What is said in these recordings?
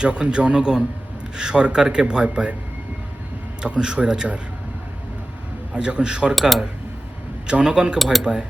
যখন জনগণ সরকারকে ভয় পায়, তখন স্বৈরাচার। আর যখন সরকার জনগণকে ভয় পায়,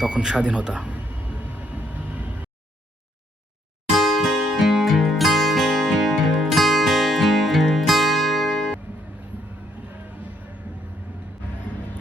তখন স্বাধীনতা।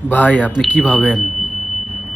ভাই, আপনি কি ভাবেন?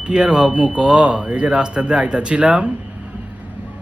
কি আর ভাবমু ক? এই যে রাস্তা দিয়ে আইতাছিলাম।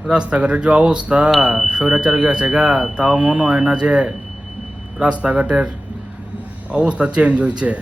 রাস্তাঘাটের যে অবস্থা, স্বৈরাচার গেছে গা, তাও মনে হয় না যে রাস্তাঘাটের অবস্থা চেঞ্জ হয়েছে।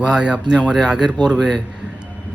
ভাই, আপনি আমার আগের পর্বে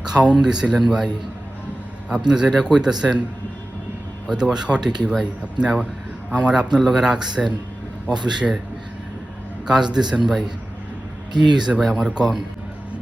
খাওন দিছিলেন ভাই। আপনি যেটা কইতেছেন হয়তো বা সঠিকই ভাই। আপনি আমার আপনার লগে রাখছেন অফিসে, কাজ দিছেন ভাই। কি হয়েছে ভাই আমার কন?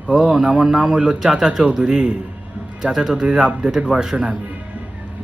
হন, আমার নাম হইল চাচা চৌধুরী। চাচা চৌধুরীর আপডেটেড ভার্সন আমি।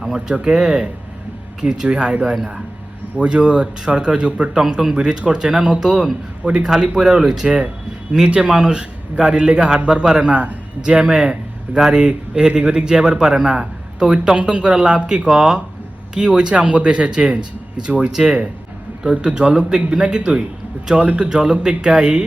আমার চোখে কিছুই হাইড হয় না। ওই যে সরকার যে উপরে টং টং ব্রিজ করছে না নতুন ওইটি খালি পয়রা রয়েছে। নিচে মানুষ গাড়ির লেগে হাঁটবার পারে না, জ্যামে গাড়ি এদিক ওদিক যাবার পারে না। তো ওই টং টং করে লাভ কি ক? কি হয়েছে আমগো দেশে চেঞ্জ কিছু হয়েছে তো একটু জলক দেখবি নাকি তুই? চল একটু জলক দেখতে আহি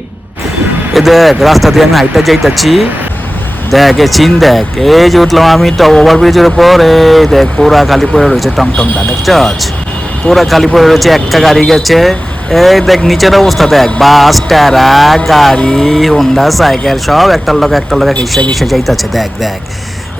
এ দেখ, রাস্তা দিয়ে আমি হাইটটা যাইতাছি। দেখ, এ চিন দেখ, এই যে উঠলাম আমি তো ওভারব্রিজের উপর, এই দেখ, পুরা খালি পড়ে রয়েছে টং টংটা দেখছস পুরা খালি পড়ে রয়েছে, একটা গাড়ি গেছে। এই দেখ, নিচের অবস্থা দেখ, বাস, ট্যারা, গাড়ি হোন্ডা সাইকেল সব একটার লোক একটার লোক ঘিসে ঘিসে যাইতেছে, দেখ দেখ।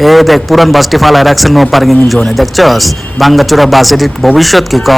এই দেখ, পুরান বাসটি ফালায় রাখছে নো পার্কিং জোনে দেখছস বাঙ্গাচোরা বাস ভবিষ্যৎ কি ক?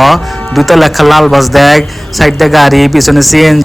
দুইটা লেখা লাল বাস, দেখ সাইডটা গাড়ি, পিছনে সিএন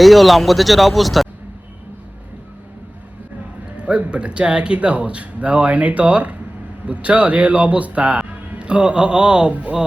এই হলো আমাদের অবস্থা। ওই বেটা চা কি দাহস দাও আই নাই তোর, বুঝছ? যে এলো অবস্থা। ও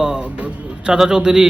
চাচা চৌধুরী,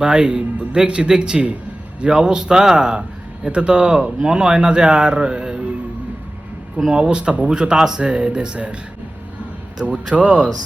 ভাই, দেখছি দেখছি যে অবস্থা। এতে তো মনে হয় না যে আর কোনো অবস্থা ভবিষ্যৎ আছে দেশের। তো বুঝছস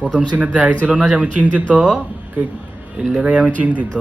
প্রথম সিনে দেখাই ছিল না যে আমি চিন্তিত? এর লেগাই আমি চিন্তিত।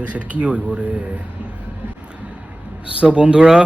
দেশের কি হইব রে? সো বন্ধুরা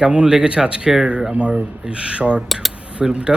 কেমন লেগেছে আজকের আমার এই শর্ট ফিল্মটা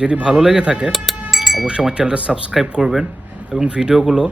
যদি ভালো লেগে থাকে, অবশ্যই আমার চ্যানেলটা সাবস্ক্রাইব করবেন এবং ভিডিওগুলো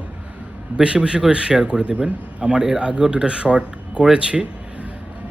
বেশি বেশি করে শেয়ার করে দেবেন। আমার এর আগেও দুটো শর্ট করেছি।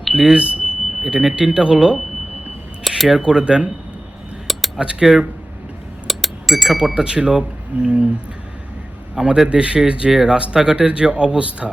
প্লিজ এটা নিয়ে তিনটা হলো শেয়ার করে দেন। আজকের প্রেক্ষাপটটা ছিল আমাদের দেশে যে রাস্তাঘাটের যে অবস্থা,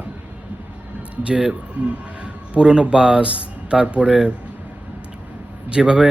যে পুরনো বাস তারপরে যেভাবে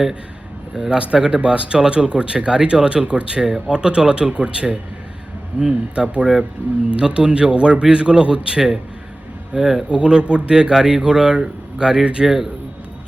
রাস্তাঘাটে বাস চলাচল করছে, গাড়ি চলাচল করছে, অটো চলাচল করছে তারপরে নতুন যে ওভারব্রিজগুলো হচ্ছে ওগুলোর উপর দিয়ে গাড়ি ঘোড়ার, গাড়ির যে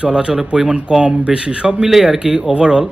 চলাচলের পরিমাণ কম, বেশি, সব মিলেই আর কি ওভারঅল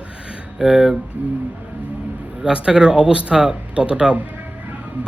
রাস্তাঘাটের অবস্থা ততটা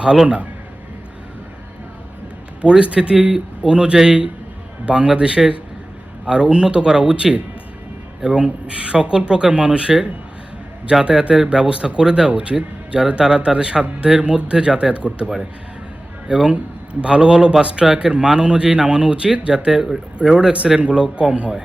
ভালো না। পরিস্থিতি অনুযায়ী বাংলাদেশের আরও উন্নত করা উচিত এবং সকল প্রকার মানুষের যাতায়াতের ব্যবস্থা করে দেওয়া উচিত, যারা তারা তাদের সাধ্যের মধ্যে যাতায়াত করতে পারে। এবং ভালো ভালো বাস ট্রাকের মান অনুযায়ী নামানো উচিত যাতে রোড অ্যাক্সিডেন্টগুলো কম হয়।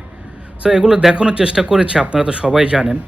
সো এগুলো দেখানোর চেষ্টা করেছি, আপনারা তো সবাই জানেন।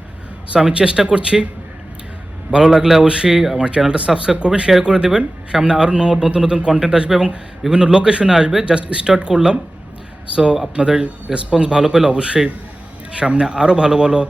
সো আমি চেষ্টা করছি। ভালো লাগলে অবশ্যই আমার চ্যানেলটা সাবস্ক্রাইব করবেন শেয়ার করে দেবেন। সামনে আরও নতুন নতুন কন্টেন্ট আসবে এবং বিভিন্ন লোকেশনে আসবে জাস্ট স্টার্ট করলাম। সো আপনাদের রেসপন্স ভালো পেলে অবশ্যই সামনে আরও ভালো ভালো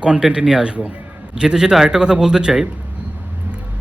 কন্টেন্ট নিয়ে আসব। যেতে যেতে আরেকটা কথা বলতে চাই।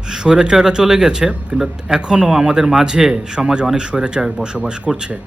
স্বৈরাচাররা চলে গেছে, কিন্তু এখনও আমাদের মাঝে সমাজে অনেক স্বৈরাচার বসবাস করছে।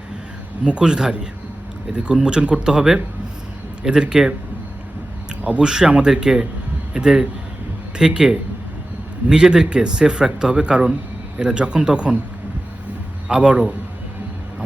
মুখোশধারী, এদেরকে উন্মোচন করতে হবে। এদেরকে অবশ্যই আমাদেরকে, এদের থেকে নিজেদেরকে সেফ রাখতে হবে, কারণ এরা যখন তখন আবারও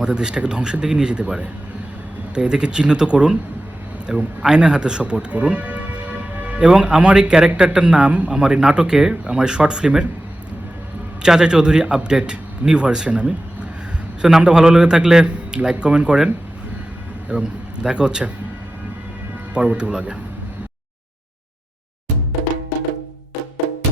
আমাদের দেশটাকে ধ্বংসের দিকে নিয়ে যেতে পারে। তো এদেরকে চিহ্নিত করুন এবং আইনের হাতে সাপোর্ট করুন। এবং আমার এই ক্যারেক্টারটার নাম, আমার এই নাটকের, আমার শর্ট ফিল্মের Chacha Chaudhary update new version আমি। সো নামটা ভালো লেগে থাকলে লাইক কমেন্ট করেন। এবং দেখা হচ্ছে পরবর্তী ব্লগে